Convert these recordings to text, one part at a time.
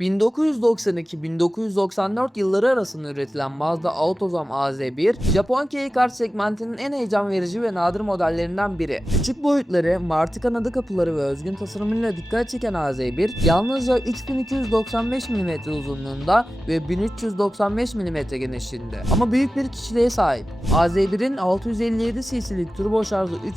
1992-1994 yılları arasında üretilen Mazda Autozam AZ1, Japon kart segmentinin en heyecan verici ve nadir modellerinden biri. Küçük boyutları, martı kanadı kapıları ve özgün tasarımıyla dikkat çeken AZ1, yalnızca 3295 mm uzunluğunda ve 1395 mm genişliğinde. Ama büyük bir kişiliğe sahip. AZ1'in 657 cc'lik turbo şarjlı 3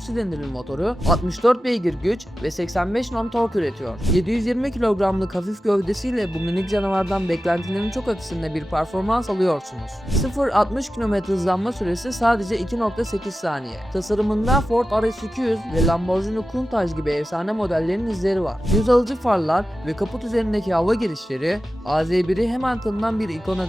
silindirli motoru, 64 beygir güç ve 85 Nm tork üretiyor. 720 kilogramlık hafif gövdesiyle bu minik canavardan beklentilerin çok ötesinde bir performans alıyorsunuz. 0-60 km hızlanma süresi sadece 2.8 saniye. Tasarımında Ford RS200 ve Lamborghini Countach gibi efsane modellerin izleri var. Göz alıcı farlar ve kaput üzerindeki hava girişleri AZ1'i hemen tanınan bir ikona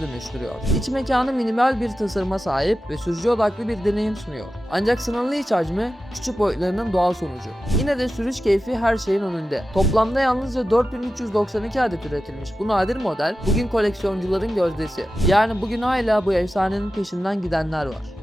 dönüştürüyor. İç mekanı minimal bir tasarıma sahip ve sürücü odaklı bir deneyim sunuyor. Ancak sınırlı iç hacmi küçük boyutlarının doğal sonucu. Yine de sürüş keyfi her şeyin önünde. Toplamda yalnızca 4392 adet üretilmiş bu nadir model bugün koleksiyoncuların gözdesi. Yani bugün hala bu efsanenin peşinden gidenler var.